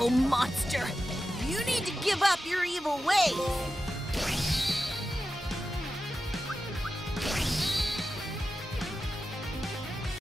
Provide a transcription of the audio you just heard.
evil monster! You need to give up your evil ways!